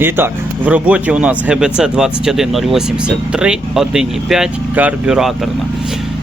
І так, в роботі у нас ГБЦ 21083 1,5 карбюраторна.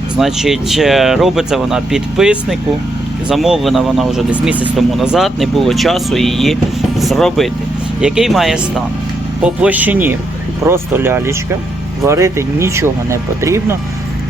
Значить, е, робиться вона підписнику. Замовлена вона вже десь місяць тому назад, не було часу її зробити. Який має стан? По площині просто лялечка, варити нічого не потрібно,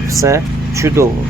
все чудово.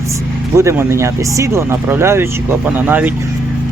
Будемо міняти сідло, направляючи клапана. Навіть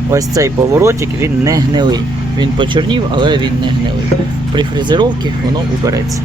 ось цей поворотик він не гнилий. Він почорнів, але він не гнилий. При фрезеровці воно убереться.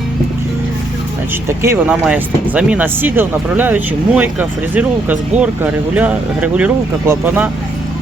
Значить, такий вона має стан. Заміна сідел, направляючи, мойка, фрезеровка, зборка, регуля... регулювання клапана,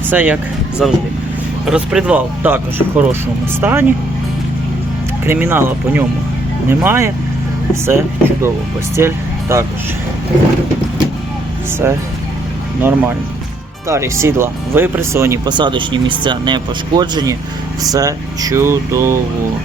все як завжди. Розпредвал також в хорошому стані. Кримінала по ньому немає. Все чудово. Постіль також. Все нормально. Старі сідла випресовані, посадочні місця не пошкоджені. Все чудово.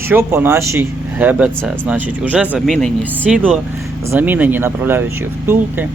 Що по нашій ГБЦ? Значить, уже замінені сідла, замінені направляючі втулки,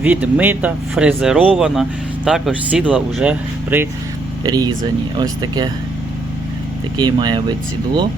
відмита, фрезерована. Також сідла вже прирізані. Ось таке, такий має вид сідло.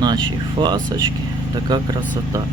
Наші фасочки. Така красота.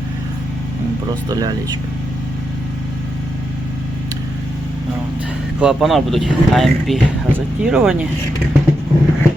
Просто лялечка. Клапана будуть АМП азотіровані.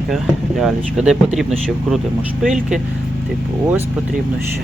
Така лялечка. Де потрібно ще вкрутимо шпильки. Типу ось потрібно ще.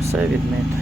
Все відмити.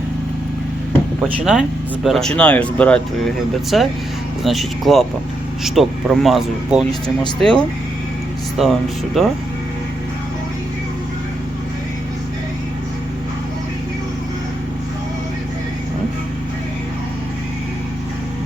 Починаємо збирати. Починаю збирати твою ГБЦ. Значить, клапан. Шток промазую повністю мастилом. Ставимо сюди.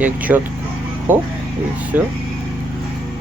Як чітко. Хоп, і все.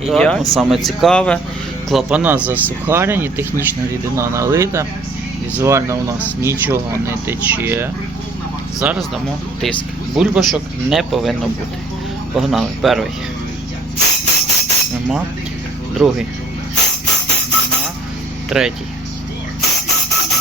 І Ідеально. Саме цікаве, клапана засухарені, технічна рідина налита. Візуально у нас нічого не тече. Зараз дамо тиск. Бульбашок не повинно бути. Погнали. Перший. Нема. Другий. Нема. Третій.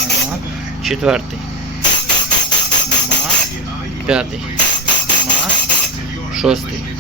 Нема. Четвертий. Нема. П'ятий. Нема. Шостий.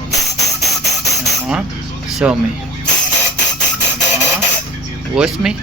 Сьомий. Восьмий.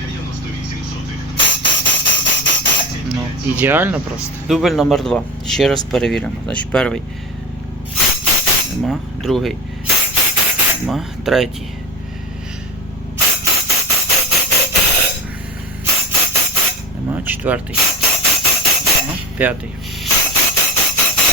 Ну, ідеально просто. Дубль номер два. Ще раз перевіримо. Значить, перший. Нема. Другий. Нема. Третій. Нема. Четвертий. Нема. П'ятий.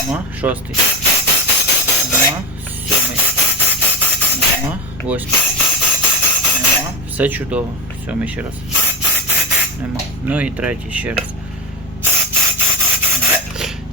Нема. Шостий. Нема. Сьомий. Нема. Нема. Все чудово. Сьомий ще раз. Нема. Ну і третій ще раз.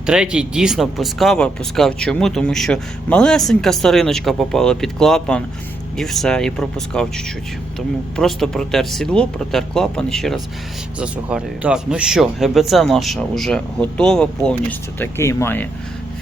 Третій дійсно пускав, а пускав чому? Тому що малесенька стариночка попала під клапан і все, і пропускав чуть-чуть. Тому просто протер сідло, протер клапан і ще раз засухарюю. Так, ну що, ГБЦ наша вже готова повністю. Такий має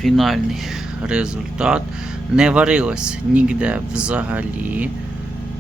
фінальний результат. Не варилась ніде взагалі.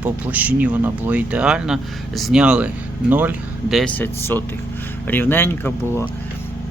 По площині вона була ідеальна. Зняли 0,10 сотих. Рівненька було,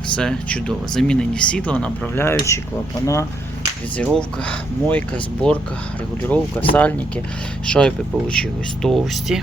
Все чудово. Замінені сідла, направляючі, клапана, фрезеровка, мойка, зборка, регулювання, сальники. Шайби получились товсті.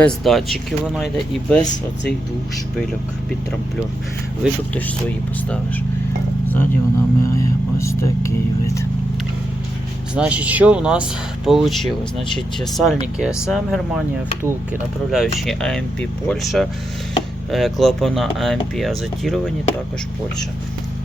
Без датчиків воно йде і без оцих двох шпильок під трамплер. Викрутиш свої, поставиш. Ззаді вона має ось такий вид. Значить, що у нас вийшло? Значить, сальники СМ Германія, втулки, направляючі АМП Польща, е, клапана АМП азотіровані, також Польща.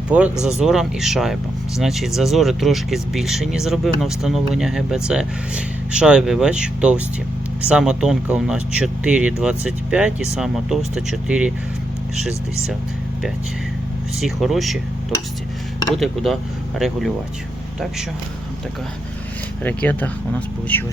По зазорам і шайбам. Значить, зазори трошки збільшені зробив на встановлення ГБЦ. Шайби, бач, товсті. Сама тонка у нас 4,25 і сама товста 4,65. Всі хороші, товсті. Буде куди регулювати. Так що така ракета у нас вийшла.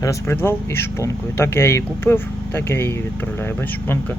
Розпредвал і шпонкою. Так я її купив, так я її відправляю. Бачиш, шпонка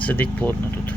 сидить плотно тут.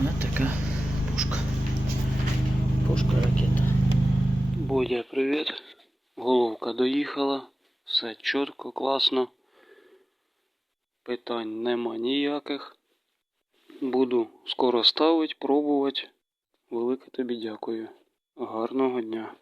Ось така пушка. Пушка ракета. Бодя, привіт. Головка доїхала. Все чітко, класно. Питань нема ніяких. Буду скоро ставити, пробувати. Велике тобі дякую. Гарного дня.